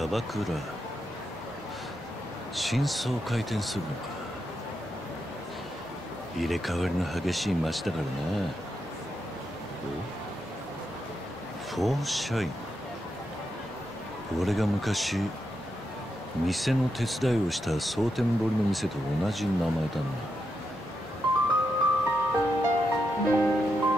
キャバクラ真相回転するのか。入れ替わりの激しい街だからな。お？フォーシャイン。俺が昔店の手伝いをした蒼天堀の店と同じ名前だな。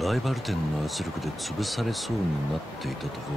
ライバル店の圧力で潰されそうになっていたとこ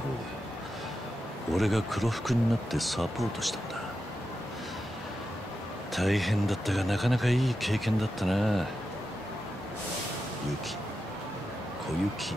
ろ俺が黒服になってサポートしたんだ。大変だったがなかなかいい経験だったな。雪小雪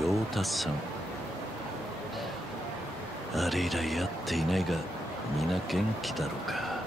陽太さん。あれ以来会っていないが皆元気だろうか。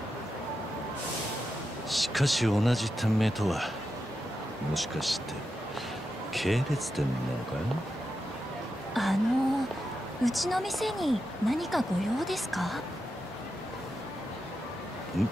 しかし同じ店名とはもしかして系列店なのかあのうちの店に何かご用ですか？ん？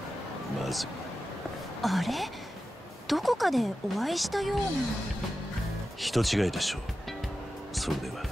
まず。いあれ？どこかでお会いしたような。人違いでしょう。それでは。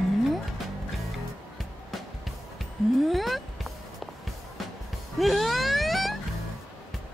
ん？ん？ん？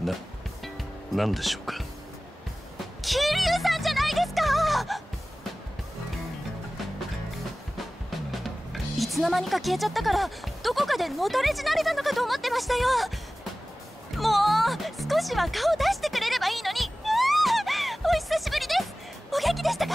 な何でしょうか？つの間にか消えちゃったからどこかでのたれ死なれたのかと思ってましたよ。もう少しは顔出してくれればいいのに。お久しぶりです。お元気でしたか？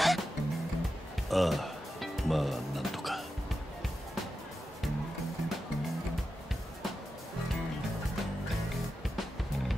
ああまあなんとか。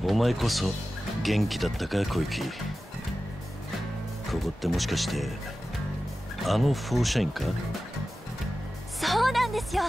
お前こそ元気だったか小雪ここってもしかしてあのフォーシャインか？ですよ。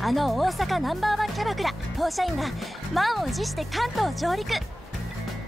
あの大阪ナンバーワンキャバクラフォーシャインが満を持して関東上陸。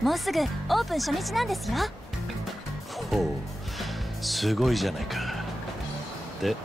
もうすぐオープン初日なんですよ。ほうすごいじゃないか。で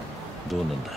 どうなんだ？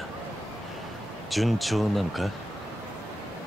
順調なのか？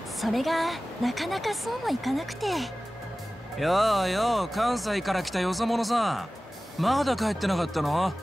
それがなかなかそうもいかなくて。ようよう関西から来たよそ者さん。まだ帰ってなかったの？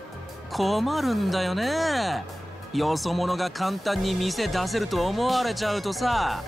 困るんだよねよそ者が簡単に店出せると思われちゃうとさ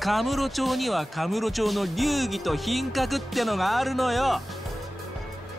カムロ町にはカムロ町の流儀と品格ってのがあるのよ。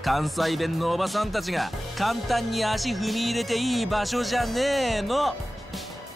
関西弁のおばさんたちが簡単に足踏み入れていい場所じゃねえの。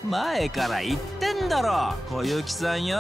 前から言ってんだろ小雪さんよ。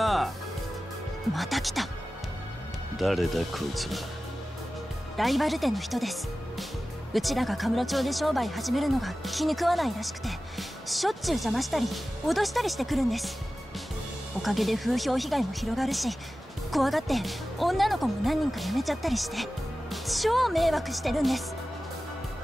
また来た。誰だこいつはライバル店の人ですうちらがカムロ町で商売始めるのが気に食わないらしくてしょっちゅう邪魔したり脅したりしてくるんです。おかげで風評被害も広がるし怖がって女の子も何人か辞めちゃったりして超迷惑してるんです。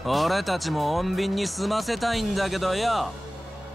俺たちも穏便に済ませたいんだけどよ。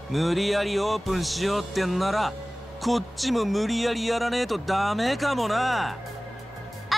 無理やりオープンしようってんならこっちも無理やりやらねえとダメかもな。あ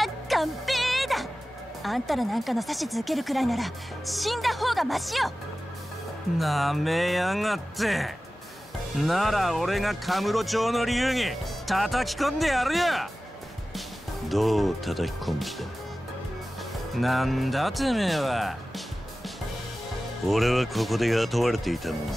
っかんべあんたらなんかの指図受けるくらいなら死んだ方がマシよ。なめやがって。なら俺がカムロ町の流儀叩き込んでやるよ。どう叩き込んできたなんだてめえは。俺はここで雇われていたもんだ。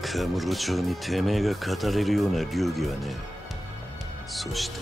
カムロ町にてめえが語れるような流儀はねそして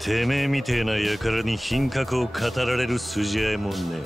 てめえみてえな輩に品格を語られる筋合いもね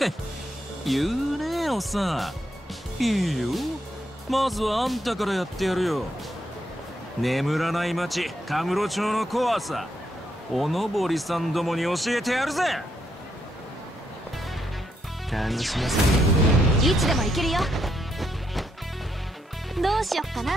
言うねえおっさん。いいよ。まずはあんたからやってやるよ。眠らない町カムロ町の怖さ。おのぼりさんどもに教えてやるぜ。楽しませいつでも行けるよ。どうしよっかな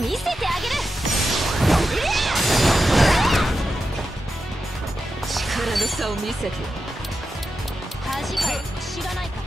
見せてあげる。力の差を見せて。恥が知らないか。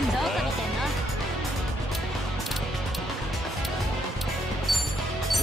どこ見てんの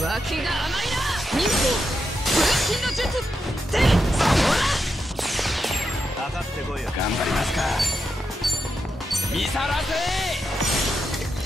脇が甘いな見さらせ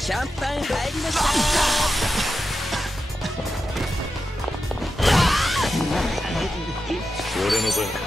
シャンパン入りました。俺の番か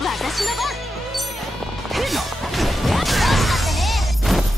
私の番ふっやったってね。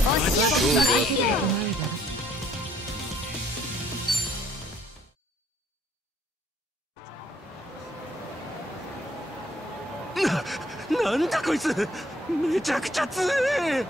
押しこいつ。めちゃくちゃ強え。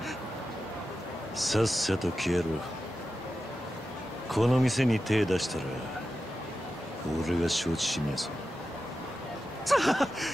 さっさと消えろ。この店に手出したら俺が承知しねえぞ。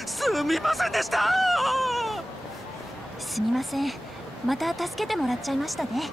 すみませんでした。すみません。また助けてもらっちゃいましたね。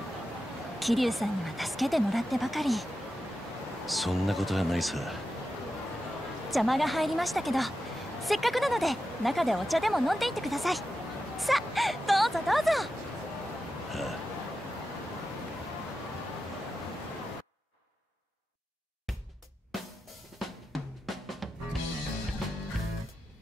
桐生さんには助けてもらってばかり。そんなことはないさ。邪魔が入りましたけどせっかくなので中でお茶でも飲んでいってください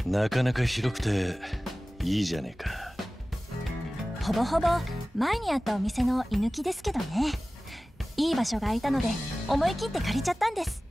なかなか広くていいじゃねえか。ほぼほぼ前にあったお店の居抜きですけどね。いい場所が空いたので思い切って借りちゃったんです。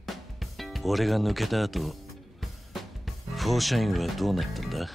俺が抜けた後フォーシャインはどうなったんだ？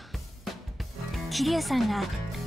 桐生さんが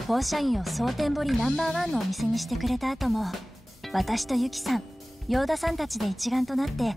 フォーシャインを蒼天堀ナンバーワンのお店にしてくれた後も私とユキさん陽田さんたちで一丸となって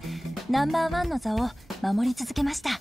ナンバーワンの座を守り続けました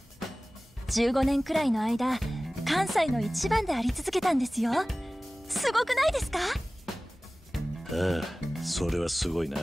15年くらいの間関西の一番であり続けたんですよ。すごくないですか？ああそれはすごいな。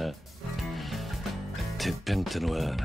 てっぺんってのは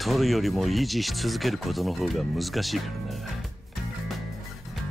取るよりも維持し続けることの方が難しいか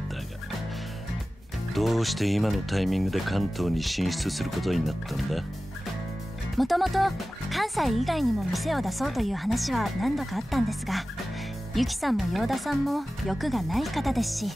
らな。だがどうして今のタイミングで関東に進出することになったんだ？もともと関西以外にも店を出そうという話は何度かあったんですがユキさんも陽田さんも欲がない方ですし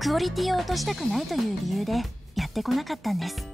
クオリティを落としたくないという理由でやってこなかったんです。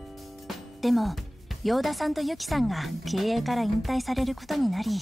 でも陽田さんとユキさんが経営から引退されることになり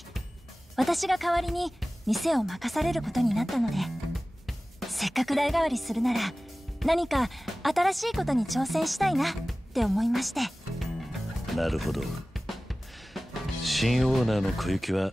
私が代わりに店を任されることになったのでせっかく代替わりするなら何か新しいことに挑戦したいなって思いまして。なるほど。新オーナーの小雪は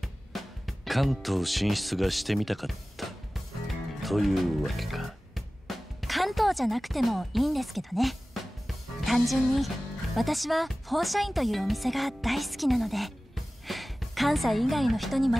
関東進出がしてみたかった。というわけか。関東じゃなくてもいいんですけどね。単純に私はフォーシャインというお店が大好きなので関西以外の人にも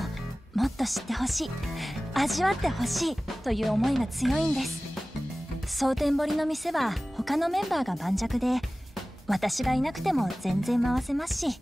もっと知ってほしい味わってほしいという思いが強いんです。蒼天堀の店は他のメンバーが盤石で私がいなくても全然回せますし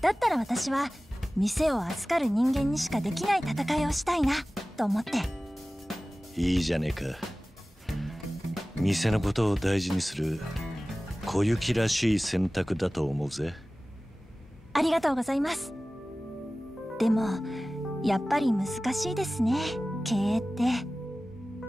だったら私は店を預かる人間にしかできない戦いをしたいなと思って。いいじゃねえか。店のことを大事にする小雪らしい選択だと思うぜ。ありがとうございます。でもやっぱり難しいですね経営って。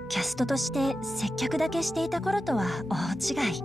キャストとして接客だけしていた頃とは大違い。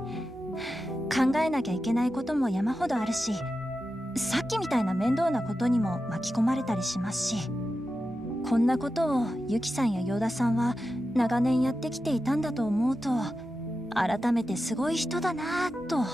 考えなきゃいけないことも山ほどあるしさっきみたいな面倒なことにも巻き込まれたりしますしこんなことをユキさんやヨ田さんは長年やってきていたんだと思うと改めてすごい人だなぁと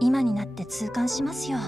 今になって痛感しますよ。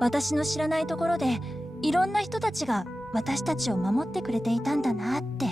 私の知らないところでいろんな人たちが私たちを守ってくれていたんだなって。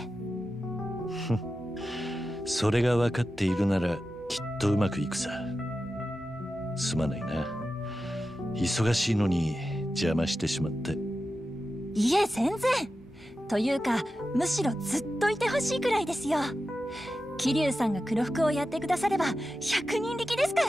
それが分かっているならきっとうまくいくさ。すまないな。忙しいのに邪魔してしまって。いえ全然。というかむしろずっといてほしいくらいですよ。桐生さんが黒服をやってくだされば100人力ですから。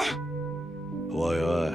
おいおい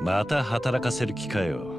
また働かせる気かよ。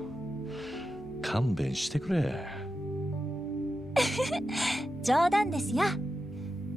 勘弁してくれ。冗談ですよ。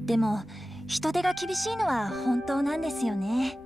でも人手が厳しいのは本当なんですよね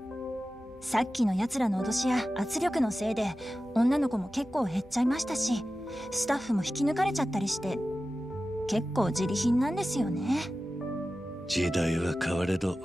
さっきの奴らの脅しや圧力のせいで女の子も結構減っちゃいましたしスタッフも引き抜かれちゃったりして結構自利品なんですよね。時代は変われど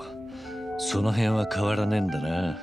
その辺は変わらねえんだな。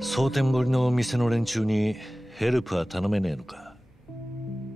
蒼天堀の店の連中にヘルプは頼めねえのか。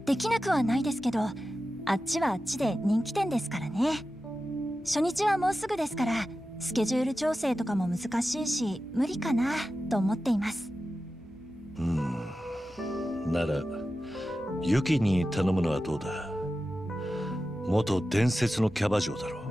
でできなくはないですけどあっちはあっちで人気店ですからね。初日はもうすぐですからスケジュール調整とかも難しいし無理かなと思っています。うん。ならユキに頼むのはどうだ？元伝説のキャバ嬢だろ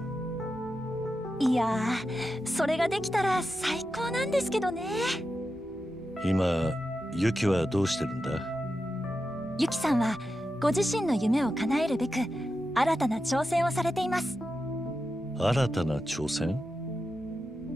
いやーそれができたら最高なんですけどね。今ユキはどうしてるんだ？ユキさんはご自身の夢を叶えるべく新たな挑戦をされています。新たな挑戦？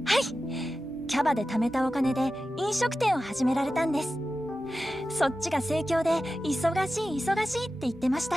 はい。キャバで貯めたお金で飲食店を始められたんです。そっちが盛況で忙しい忙しいって言ってました。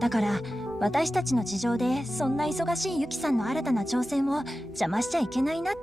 だから私たちの事情でそんな忙しいユキさんの新たな挑戦を邪魔しちゃいけないなって。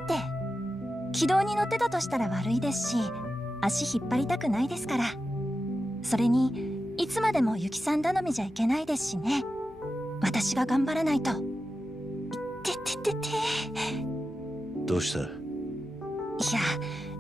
軌道に乗ってたとしたら悪いですし足引っ張りたくないですから。それにいつまでもユキさん頼みじゃいけないですしね。私が頑張らないと。てててて。どうした？いや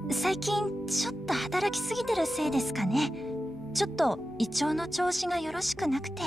最近ちょっと働きすぎてるせいですかね。ちょっと胃腸の調子がよろしくなくて。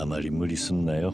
あまり無理すんなよ。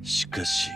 しかし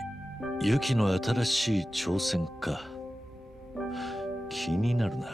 ユキの新しい挑戦か。気になるな。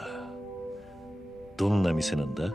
どんな店なんだ？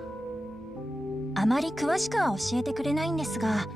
あまり詳しくは教えてくれないんですが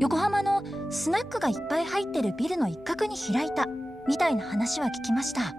横浜のスナックがいっぱい入ってるビルの一角に開いたみたいな話は聞きました。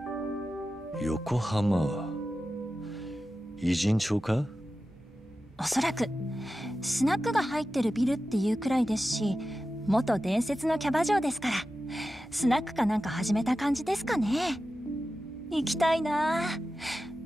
横浜偉人町かおそらくスナックが入ってるビルっていうくらいですし元伝説のキャバ嬢ですから。スナックかなんか始めた感じですかね。行きたいな。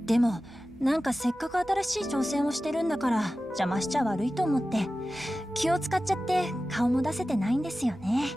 でもなんかせっかく新しい挑戦をしてるんだから邪魔しちゃ悪いと思って気を使っちゃって顔も出せてないんですよね。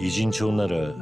偉人町なら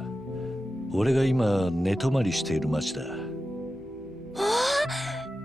俺が今寝泊まりしている町だ。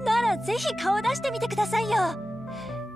ならぜひ顔出してみてくださいよ。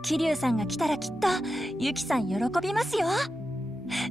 桐生さんが来たらきっとユキさん喜びますよ。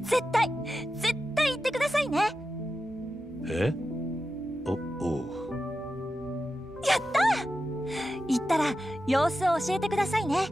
絶対絶対言ってくださいね。え？様子を教えてくださいね。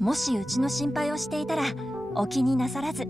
もしうちの心配をしていたらお気になさらず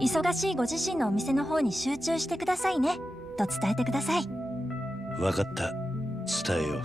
忙しいご自身のお店の方に集中してくださいね。と伝えてください。分かった。伝えよう。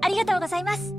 ありがとうございます。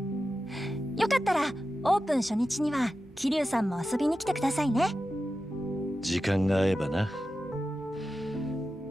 よかったらオープン初日には桐生さんも遊びに来てくださいね。時間が合えばな。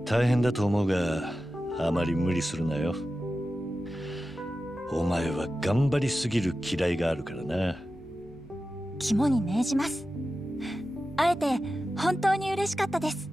大変だと思うがあまり無理するなよお前は頑張りすぎる嫌いがあるからな。肝に銘じます。会えて本当に嬉しかったです。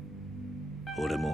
俺も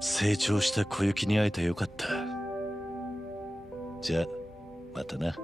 成長した小雪に会えてよかった。じゃあまたな。はい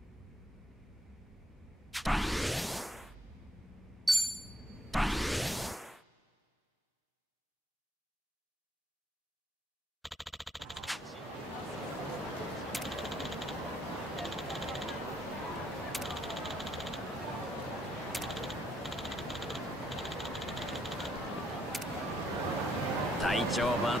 体調版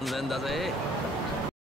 安全だぜ。